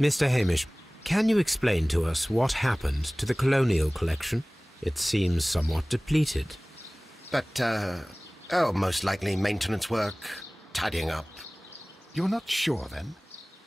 Mr. Hamish, can you explain to us what happened to the colonial collection? It seems somewhat depleted. But, uh, oh, most likely maintenance work, tidying up. You're not sure, then?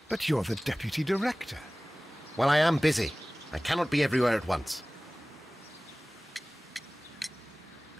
But you're the deputy director. Well, I am busy. I cannot be everywhere at once.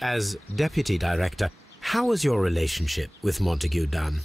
As deputy director, how was your relationship with Montague Dunn?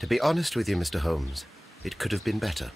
To be honest with you, Mr. Holmes, it could have been better.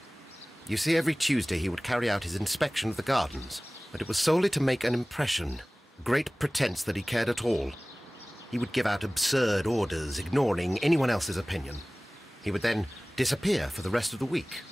You see, every Tuesday he would carry out his inspection of the gardens, but it was solely to make an impression, great pretense that he cared at all. He would give out absurd orders, ignoring anyone else's opinion. He would then disappear for the rest of the week.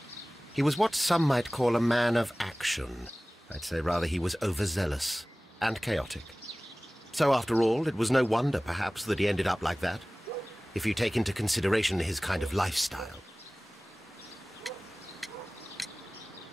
He was what some might call a man of action. I'd say rather he was overzealous and chaotic. So after all, it was no wonder, perhaps, that he ended up like that, if you take into consideration his kind of lifestyle.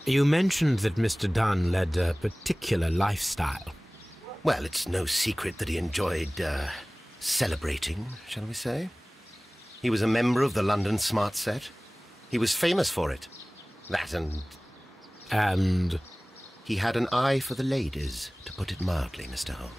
You mentioned that Mr. Dunn led a particular lifestyle. Well, it's no secret that he enjoyed, uh, celebrating, shall we say? He was a member of the London Smart Set. He was famous for it. That and... And... He had an eye for the ladies, to put it mildly, Mr. Holmes.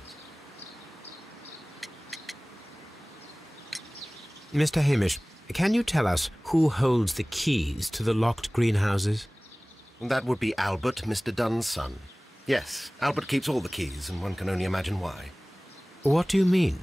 Mr. Hamish, can you tell us who holds the keys to the locked greenhouses? That would be Albert, Mr. Dunn's son. Yes, Albert keeps all the keys, and one can only imagine why. What do you mean?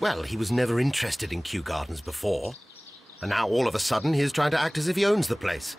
Well, he was never interested in Kew Gardens before. And now all of a sudden he is trying to act as if he owns the place.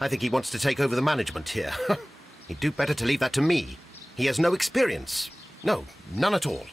I think he wants to take over the management here. He'd do better to leave that to me. He has no experience. No, none at all.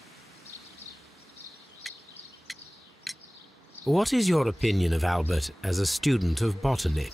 What is your opinion of Albert as a student of botany?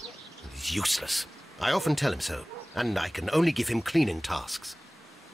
He's useless. I often tell him so, and I can only give him cleaning tasks.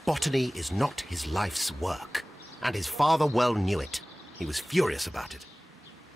Botany is not his life's work, and his father well knew it. He was furious about it.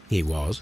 He was?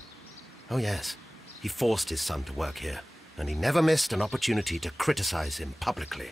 Oh, yes. He forced his son to work here, and he never missed an opportunity to criticize him publicly.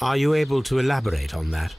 Are you able to elaborate on that?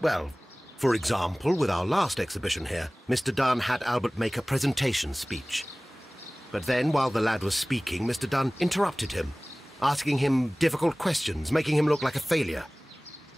Well, for example, with our last exhibition here, Mr. Dunn had Albert make a presentation speech. But then, while the lad was speaking, Mr. Dunn interrupted him, asking him difficult questions, making him look like a failure.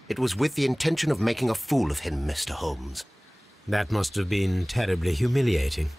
It was with the intention of making a fool of him, Mr. Holmes. That must have been terribly humiliating.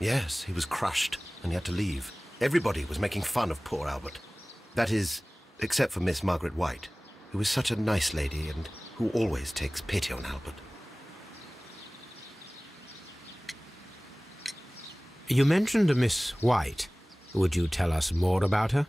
Yes, he was crushed, and he had to leave. Everybody was making fun of poor Albert. That is, except for Miss Margaret White, who is such a nice lady and who always takes pity on Albert. You mentioned a Miss White. Would you tell us more about her?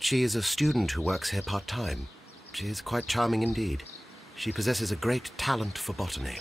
She is a student who works here part-time. She is quite charming indeed. She possesses a great talent for botany.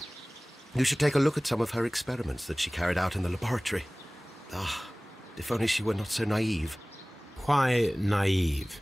You should take a look at some of her experiments that she carried out in the laboratory. Ah, if only she were not so naive. Why naive?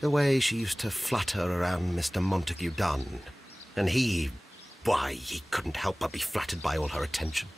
The way she used to flutter around Mr. Montague Dunn. And he, why, he couldn't help but be flattered by all her attention.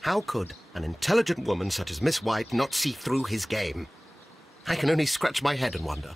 How could an intelligent woman such as Miss White not see through his game? I can only scratch my head and wonder.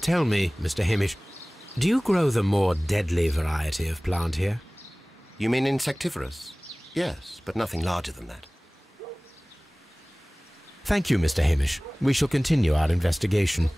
Tell me, Mr. Hamish, do you grow the more deadly variety of plant here? You mean insectivorous? Yes, but nothing larger than that. Thank you, Mr. Hamish. We shall continue our investigation.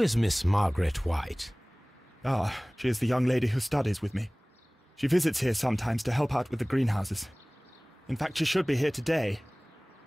Who is Miss Margaret White? Ah, she is the young lady who studies with me. She visits here sometimes to help out with the greenhouses. In fact, she should be here today.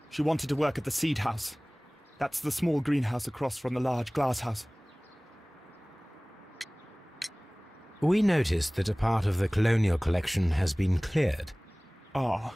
She wanted to work at the seed house. That's the small greenhouse across from the large glass house. We noticed that a part of the colonial collection has been cleared. Ah,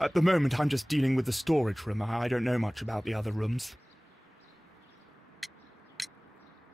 at the moment I'm just dealing with the storage room. I don't know much about the other rooms.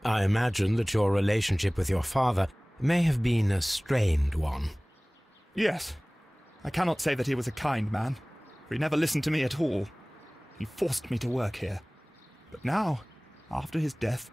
I imagine that your relationship with your father may have been a strained one. Yes. I cannot say that he was a kind man, for he never listened to me at all. He forced me to work here. But now, after his death,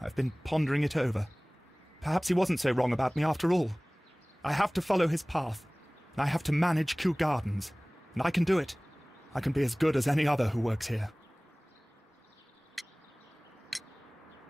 I've been pondering it over. Perhaps he wasn't so wrong about me after all. I have to follow his path, and I have to manage Kew Gardens, and I can do it. I can be as good as any other who works here.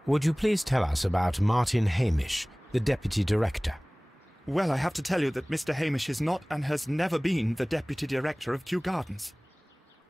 Would you please tell us about Martin Hamish, the Deputy Director? Well, I have to tell you that Mr. Hamish is not and has never been the Deputy Director of Kew Gardens.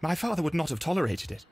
My father would not have tolerated it.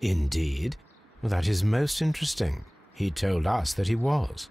Indeed? Well, that is most interesting. He told us that he was.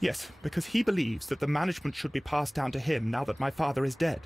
Yes, because he believes that the management should be passed down to him now that my father is dead.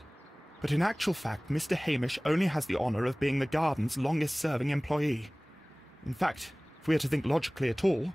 But in actual fact, Mr. Hamish only has the honour of being the garden's longest serving employee. In fact, if we are to think logically at all,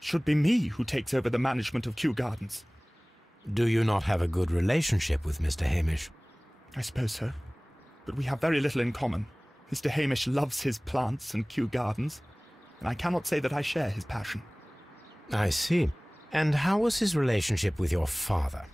should be me who takes over the management of Kew Gardens. Do you not have a good relationship with Mr. Hamish? I suppose so. But we have very little in common. Mr. Hamish loves his plants and Kew Gardens, and I cannot say that I share his passion. I see. And how was his relationship with your father?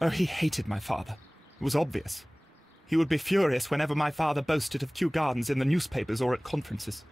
Oh, he hated my father. It was obvious. He would be furious whenever my father boasted of Kew Gardens in the newspapers or at conferences.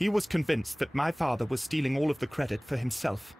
He was convinced that my father was stealing all of the credit for himself.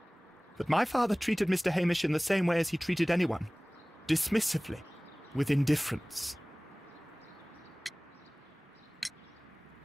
That my father treated Mr. Hamish in the same way as he treated anyone dismissively, with indifference.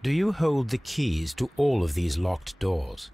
Do you hold the keys to all of these locked doors?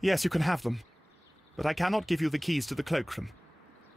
Yes, you can have them. But I cannot give you the keys to the cloakroom.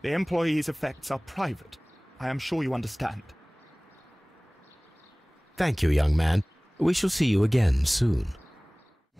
The employee's effects are private. I am sure you understand. Thank you, young man. We shall see you again soon.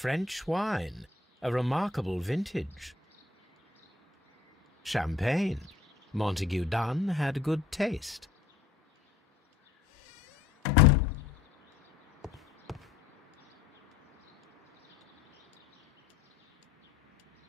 French wine, a remarkable vintage. Champagne. Montague Dunn had good taste.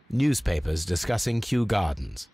Newspapers discussing Kew Gardens.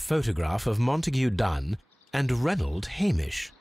Photograph of Montague Dunn and Reynold Hamish.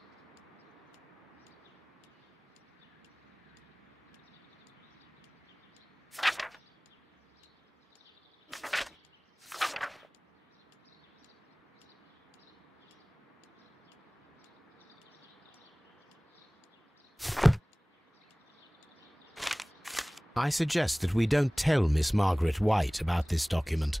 I suggest that we don't tell Miss Margaret White about this document.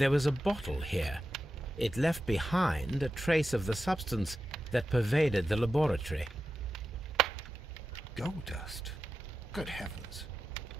There was a bottle here. It left behind a trace of the substance that pervaded the laboratory. Gold dust? Good heavens.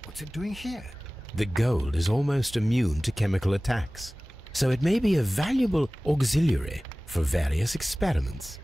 What's it doing here? The gold is almost immune to chemical attacks, so it may be a valuable auxiliary for various experiments.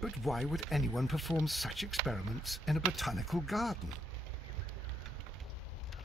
But why would anyone perform such experiments in a botanical garden?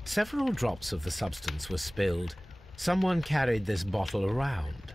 Several drops of the substance were spilled. Someone carried this bottle around.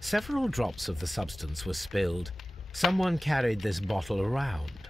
Several drops of the substance were spilled. Someone carried this bottle around.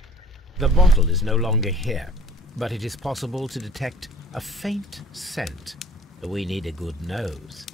The bottle is no longer here, but it is possible to detect a faint scent. We need a good nose.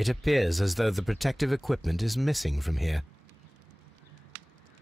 It appears as though the protective equipment is missing from here.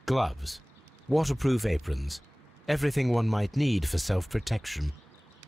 Gloves, waterproof aprons, everything one might need for self-protection.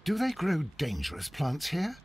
Do they grow dangerous plants here?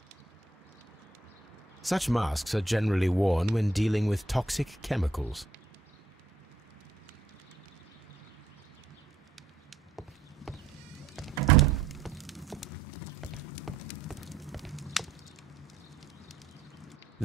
Such masks are generally worn when dealing with toxic chemicals.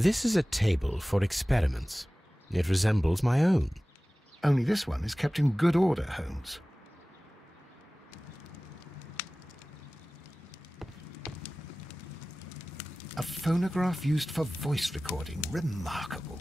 This is a table for experiments. It resembles my own. Only this one is kept in good order, Holmes. A phonograph used for voice recording. Remarkable.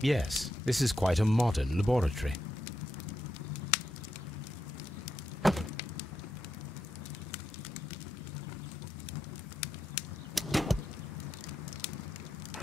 Yes, this is quite a modern laboratory.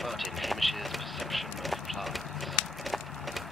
Martin Hamish's perception of plants.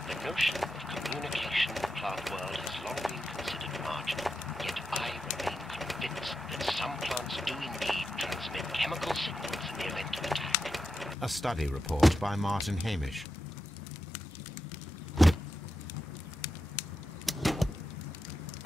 The notion of communication in the plant world has long been considered marginal, yet I remain convinced that some plants do indeed transmit chemical signals in the event of attack. A study report by Martin Hamish.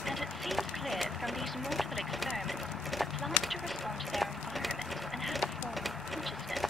And it seems clear from these multiple experiments that plants do respond to their environment and have a form of consciousness.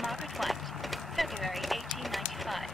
Margaret White, February 1895.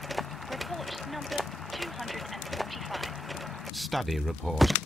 Report number 245. Study report.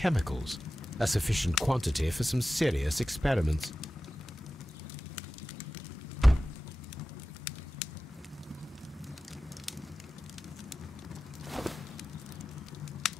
Chemicals. A sufficient quantity for some serious experiments.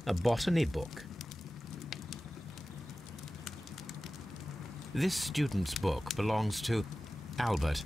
A botany book. This student's book belongs to Albert.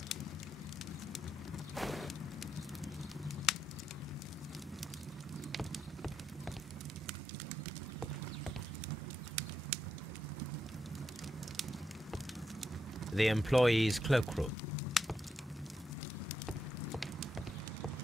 the employee's cloakroom.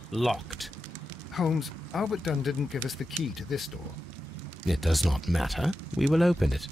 Locked. Holmes, Albert Dunn didn't give us the key to this door. It does not matter. We will open it.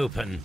Open.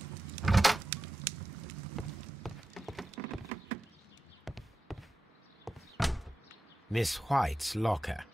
Miss White's locker.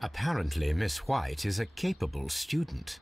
Apparently, Miss White is a capable student.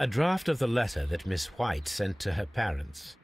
A draft of the letter that Miss White sent to her parents.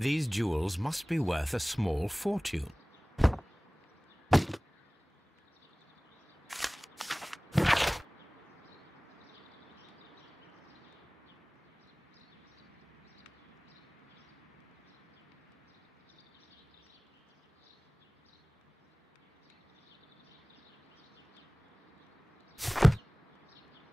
These jewels must be worth a small fortune.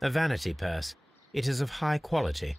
A vanity purse. It is of high quality.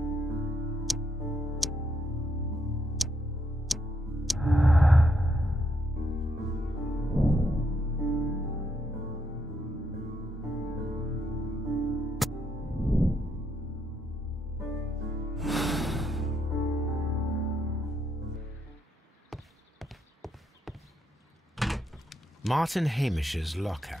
Martin Hamish's locker.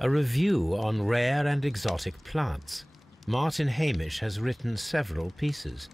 A review on rare and exotic plants. Martin Hamish has written several pieces.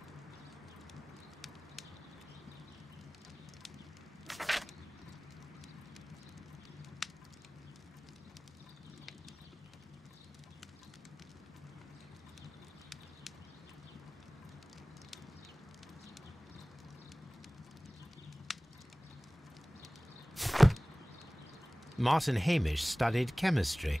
Martin Hamish studied chemistry.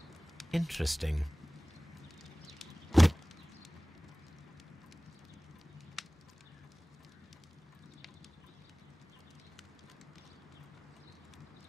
Interesting.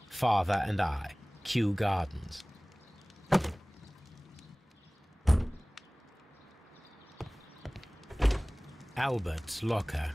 Father and I, Kew Gardens. Albert's locker.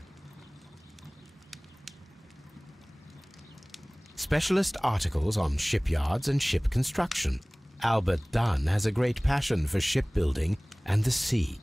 Specialist articles on shipyards and ship construction. Albert Dunn has a great passion for shipbuilding and the sea.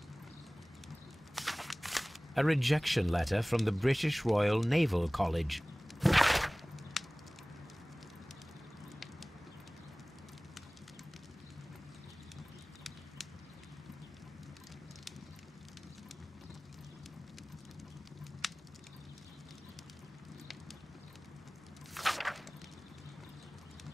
A rejection letter from the British Royal Naval College.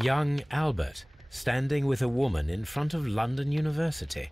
Young Albert, standing with a woman in front of London University.